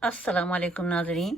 السلام علیکم ناظرین،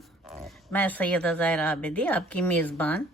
میں سیدہ ظاہر عابدی، آپ کی میزبان۔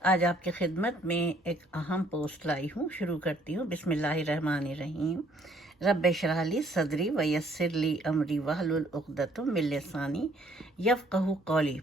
آج آپ کی خدمت میں ایک اہم پوسٹ لائی ہوں، شروع کرتی ہوں۔ بسم اللہ الرحمن الرحیم۔ رب شرح لی صدری ویسر لی امری وحل العقدت من لسانی یفقہ قولی۔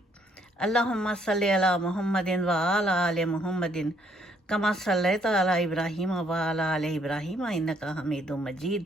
اللہم صلی علی محمد و آل آل محمد کما صلیت علی ابراہیم و آل آل ابراہیم، انکا حمید مجید۔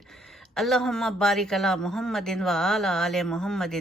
اللہم بارک علی محمد و آل آل محمد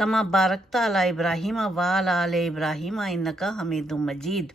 کما بارکت علی ابراہیم و آل ابراہیم انکا حمید مجید۔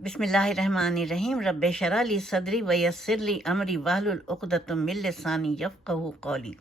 بسم اللہ الرحمن الرحیم۔ رب شرح لی صدری ویسر لی امری واحل العقدۃ من لسانی یفقہ قولی۔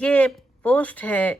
یہ پوسٹ ہے،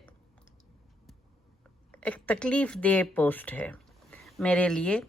ایک تکلیف دہ پوسٹ ہے میرے لیے۔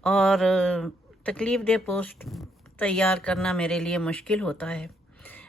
اور تکلیف دہ پوسٹ تیار کرنا میرے لیے مشکل ہوتا ہے۔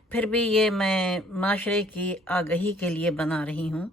پھر بھی یہ میں معاشرے کی آگہی کے لیے بنا رہی ہوں۔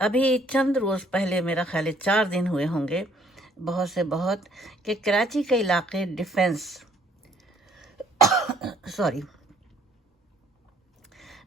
ابھی چند روز پہلے میرا خیال ہے چار دن ہوئے ہوں گے، بہت سے بہت، کہ کراچی کے علاقے ڈیفنس، سوری،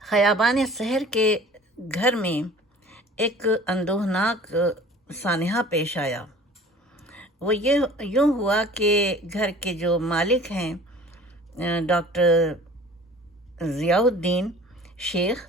خیابان شہر کے گھر میں ایک اندوہناک سانحہ پیش آیا۔ وہ یہ یوں ہوا کہ گھر کے جو مالک ہیں، ڈاکٹر ضیاء الدین شیخ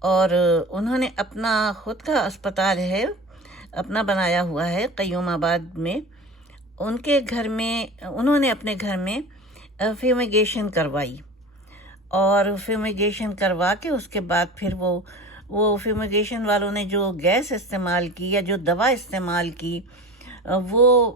اور انہوں نے اپنا خود کا اسپتال ہے، اپنا بنایا ہوا ہے قیوم آباد میں۔ ان کے گھر میں، انہوں نے اپنے گھر میں فیومیگیشن کروائی اور فیومیگیشن کروا کے اس کے بعد پھر وہ وہ فیومیگیشن والوں نے جو گیس استعمال کی یا جو دوا استعمال کی، وہ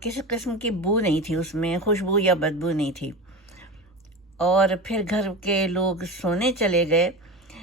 کسی قسم کی بو نہیں تھی اس میں، خوشبو یا بدبو نہیں تھی۔ اور پھر گھر کے لوگ سونے چلے گئے۔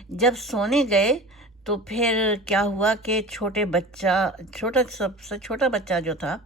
جب سونے گئے تو پھر کیا ہوا کہ چھوٹے بچہ، چھوٹا سب سے چھوٹا بچہ جو تھا،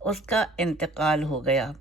اس کا انتقال ہو گیا۔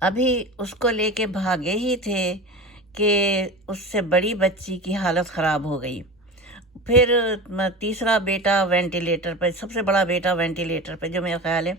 ابھی اس کو لے کے بھاگے ہی تھے کہ اس سے بڑی بچی کی حالت خراب ہو گئی۔ پھر تیسرا بیٹا وینٹیلیٹر پہ، سب سے بڑا بیٹا وینٹیلیٹر پہ، جو میرا خیال ہے،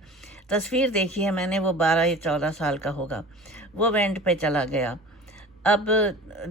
تصویر دیکھی ہے میں نے، وہ بارہ یا چودہ سال کا ہوگا۔ وہ وینٹ پہ چلا گیا۔ اب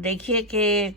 دیکھیے کہ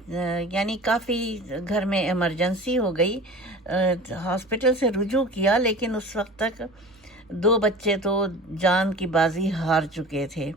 یعنی کافی گھر میں ایمرجنسی ہو گئی۔ ہاسپٹل سے رجوع کیا، لیکن اس وقت تک دو بچے تو جان کی بازی ہار چکے تھے۔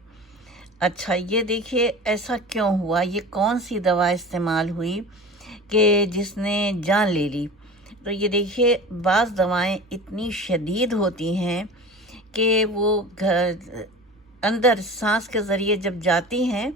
اچھا یہ دیکھیے ایسا کیوں ہوا؟ یہ کون سی دوا استعمال ہوئی کہ جس نے جان لے لی؟ تو یہ دیکھیے، بعض دوائیں اتنی شدید ہوتی ہیں کہ وہ اندر سانس کے ذریعے جب جاتی ہیں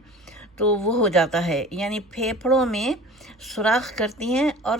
تو وہ ہو جاتا ہے۔ یعنی پھیپھڑوں میں سوراخ کرتی ہیں اور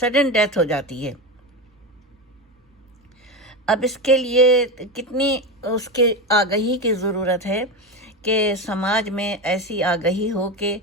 سڈن ڈیتھ ہو جاتی ہے۔ اب اس کے لیے کتنی اس کے آگہی کی ضرورت ہے کہ سماج میں ایسی آگہی ہو کہ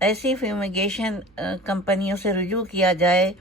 ایسی فیومیگیشن کمپنیوں سے رجوع کیا جائے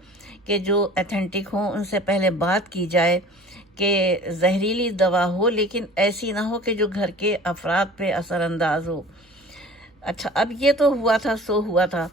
کہ جو اتھینٹک ہوں، ان سے پہلے بات کی جائے۔ کہ زہریلی دوا ہو، لیکن ایسی نہ ہو کہ جو گھر کے افراد پہ اثر انداز ہو۔ اچھا اب یہ تو ہوا تھا، سو ہوا تھا۔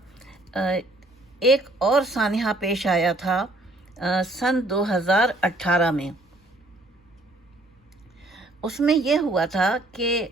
ایک اور سانحہ پیش آیا تھا سن دو ہزار اٹھارہ میں۔ اس میں یہ ہوا تھا کہ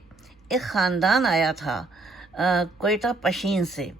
ایک خاندان آیا تھا کوئٹہ پشین سے۔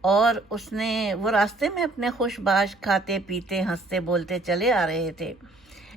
اور اس نے وہ راستے میں اپنے خوش باش کھاتے پیتے، ہنستے، بولتے چلے آ رہے تھے۔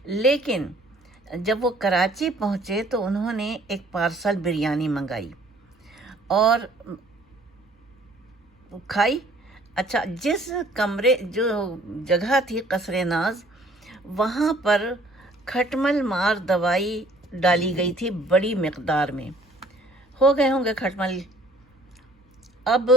لیکن جب وہ کراچی پہنچے تو انہوں نے ایک پارسل بریانی منگائی اور کھائی۔ اچھا جس کمرے، جو جگہ تھی قصر ناز، وہاں پر کھٹمل مار دوائی ڈالی گئی تھی بڑی مقدار میں۔ ہو گئے ہوں گے کھٹمل۔ اب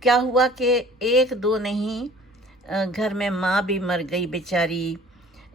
کیا ہوا کہ ایک دو نہیں، گھر میں ماں بھی مر گئی بیچاری۔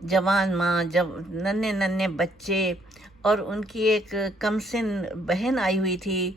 جوان ماں، جب ننے ننے بچے اور ان کی ایک کم سن بہن آئی ہوئی تھی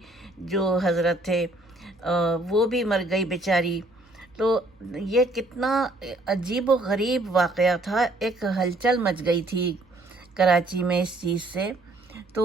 جو حضرت تھے وہ بھی مر گئی بیچاری۔ تو یہ کتنا عجیب و غریب واقعہ تھا، ایک ہلچل مچ گئی تھی کراچی میں اس چیز سے۔ تو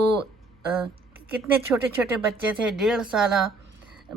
کتنے چھوٹے چھوٹے بچے تھے، ڈیڑھ سالہ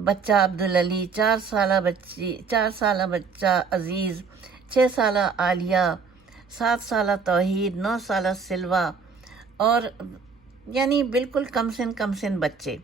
بچہ عبدالعلی، چار سالہ بچی، چار سالہ بچہ عزیز، چھ سالہ عالیہ سات سالہ توحید، نو سالہ سلوا اور یعنی بالکل کم سن کم سن بچے۔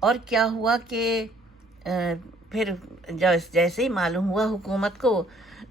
اور کیا ہوا کہ پھر جیسے ہی معلوم ہوا حکومت کو،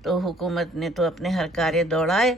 تو حکومت نے تو اپنے ہر کارے دوڑائے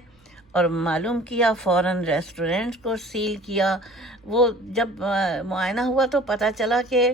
اور معلوم کیا، فوراً ریسٹورنٹ کو سیل کیا۔ وہ جب معائنہ ہوا تو پتہ چلا کہ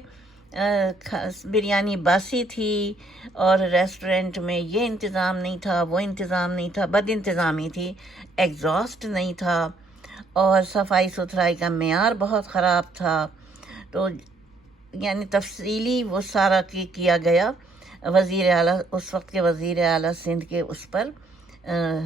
بریانی باسی تھی اور ریسٹورنٹ میں یہ انتظام نہیں تھا، وہ انتظام نہیں تھا، بد انتظامی تھی، ایگزاسٹ نہیں تھا اور صفائی ستھرائی کا معیار بہت خراب تھا۔ تو یعنی تفصیلی وہ سارا کیا گیا۔ وزیر اعلیٰ، اس وقت کے وزیر اعلیٰ سندھ کے اس پر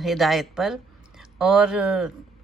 ہدایت پر۔ اور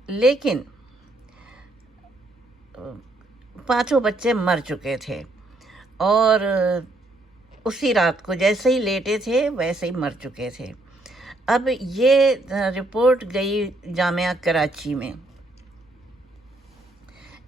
لیکن پانچوں بچے مر چکے تھے۔ اور اسی رات کو جیسے ہی لیٹے تھے ویسے ہی مر چکے تھے۔ اب یہ رپورٹ گئی جامعہ کراچی میں۔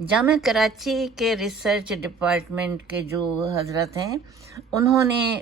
جامعہ کراچی کے ریسرچ ڈپارٹمنٹ کے جو حضرت ہیں، انہوں نے،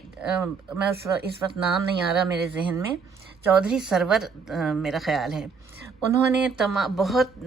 میں اس وقت نام نہیں آ رہا میرے ذہن میں، چودھری سرور، میرا خیال ہے۔ انہوں نے تمام، بہت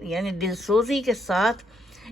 یعنی دل سوزی کے ساتھ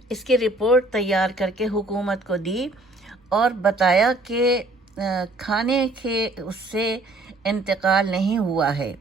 اس کی رپورٹ تیار کر کے حکومت کو دی اور بتایا کہ کھانے کے اس سے انتقال نہیں ہوا ہے۔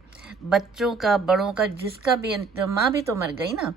بچوں کا، بڑوں کا، جس کا بھی ماں بھی تو مر گئی نا۔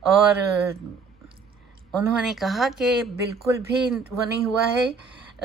اور انہوں نے کہا کہ بالکل بھی وہ نہیں ہوا ہے۔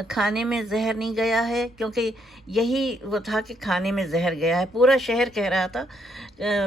کھانے میں زہر نہیں گیا ہے، کیونکہ یہی وہ تھا کہ کھانے میں زہر گیا ہے۔ پورا شہر کہہ رہا تھا۔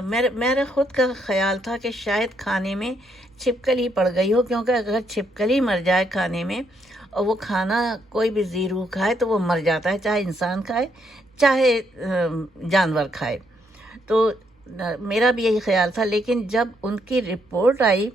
میرے، میرا خود کا خیال تھا کہ شاید کھانے میں چھپکل ہی پڑ گئی ہو، کیونکہ اگر چھپکل ہی مر جائے کھانے میں اور وہ کھانا کوئی بھی زیرو کھائے تو وہ مر جاتا ہے، چاہے انسان کھائے، چاہے جانور کھائے۔ تو میرا بھی یہی خیال تھا، لیکن جب ان کی رپورٹ آئی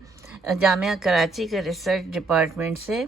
جامعہ کراچی کے ریسرچ ڈپارٹمنٹ سے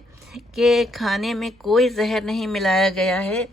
کہ کھانے میں کوئی زہر نہیں ملایا گیا ہے،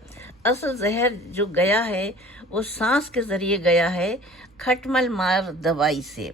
اصل زہر جو گیا ہے وہ سانس کے ذریعے گیا ہے کھٹمل مار دوائی سے۔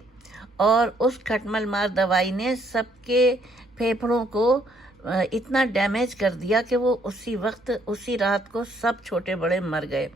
اور اس کھٹمل مار دوائی نے سب کے پھیپھڑوں کو اتنا ڈیمیج کر دیا کہ وہ اسی وقت، اسی رات کو سب چھوٹے بڑے مر گئے۔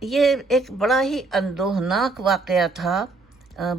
یہ ایک بڑا ہی اندوہناک واقعہ تھا۔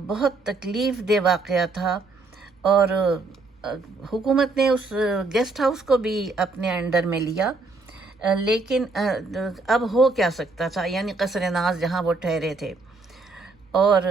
بہت تکلیف دہ واقعہ تھا۔ اور حکومت نے اس گیسٹ ہاؤس کو بھی اپنے انڈر میں لیا۔ لیکن اب ہو کیا سکتا تھا یعنی قصر ناز جہاں وہ ٹھہرے تھے۔ اور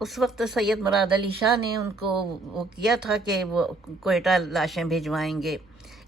اس وقت سید مراد علی شاہ نے ان کو وہ کیا تھا کہ وہ کوئٹہ لاشیں بھیجوائیں گے،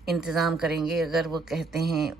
انتظام کریں گے، اگر وہ کہتے ہیں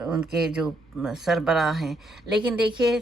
ان کے جو سربراہ ہیں۔ لیکن دیکھیے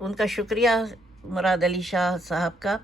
ان کا شکریہ مراد علی شاہ صاحب کا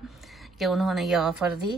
کہ انہوں نے یہ آفر دی۔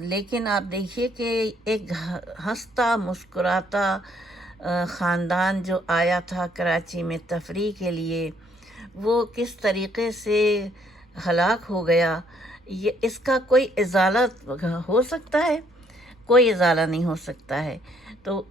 لیکن آپ دیکھیے کہ ایک ہنستا، مسکراتا خاندان جو آیا تھا کراچی میں تفریح کے لیے، وہ کس طریقے سے ہلاک ہو گیا، یہ اس کا کوئی ازالہ ہو سکتا ہے؟ کوئی ازالہ نہیں ہو سکتا ہے۔ تو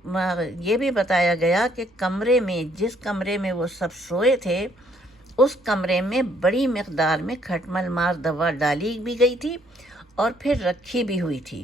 یہ بھی بتایا گیا کہ کمرے میں، جس کمرے میں وہ سب سوئے تھے، اس کمرے میں بڑی مقدار میں کھٹمل مار دوا ڈالی بھی گئی تھی اور پھر رکھی بھی ہوئی تھی۔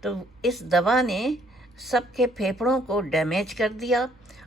تو اس دوا نے سب کے پھیپڑوں کو ڈیمیج کر دیا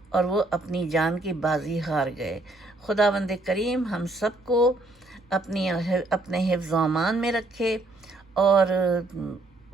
اور وہ اپنی جان کی بازی ہار گئے۔ خدا بند کریم ہم سب کو اپنی اپنے حفظ و امان میں رکھے اور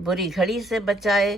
بری گھڑی سے بچائے۔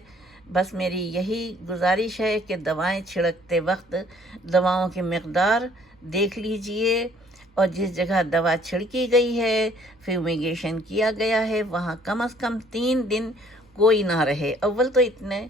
بس میری یہی گزارش ہے کہ دوائیں چھڑکتے وقت دواؤں کی مقدار دیکھ لیجیے اور جس جگہ دوا چھڑکی گئی ہے، فیومیگیشن کیا گیا ہے، وہاں کم از کم تین دن کوئی نہ رہے۔ اول تو اتنے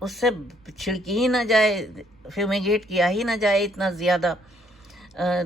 اس سے چھڑکی ہی نہ جائے، فیومیگیٹ کیا ہی نہ جائے اتنا زیادہ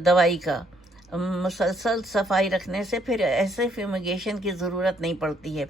دوائی کا۔ مسلسل صفائی رکھنے سے پھر ایسے فیومیگیشن کی ضرورت نہیں پڑتی ہے۔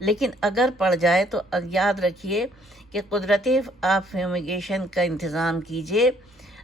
لیکن اگر پڑ جائے تو یاد رکھیے کہ قدرتی آپ فیومیگیشن کا انتظام کیجیے۔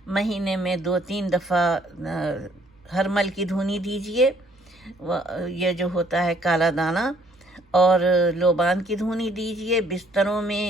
مہینے میں دو تین دفعہ ہرمل کی دھونی دیجیے۔ یہ جو ہوتا ہے کالا دانہ، اور لوبان کی دھونی دیجیے۔ بستروں میں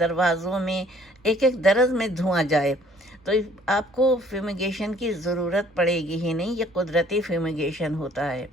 دروازوں میں، ایک ایک درز میں دھواں جائے۔ تو آپ کو فیومیگیشن کی ضرورت پڑے گی ہی نہیں، یہ قدرتی فیومیگیشن ہوتا ہے۔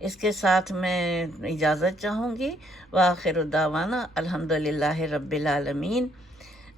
اس کے ساتھ میں اجازت چاہوں گی۔ وآخر الداوانہ الحمد للہ رب العالمین۔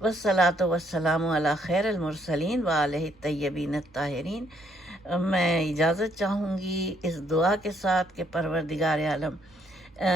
وسلاۃ وسلام علی خیر المرسلین و علیہ طیبین الطاہرین۔ میں اجازت چاہوں گی اس دعا کے ساتھ کہ پروردگار عالم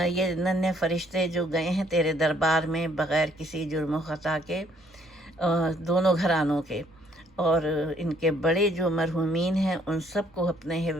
یہ ننے فرشتے جو گئے ہیں تیرے دربار میں بغیر کسی جرم و خطا کے دونوں گھرانوں کے اور ان کے بڑے جو مرحومین ہیں، ان سب کو اپنے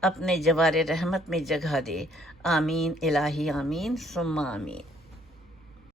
اپنے جوار رحمت میں جگہ دے۔ آمین، الہی آمین، ثم آمین۔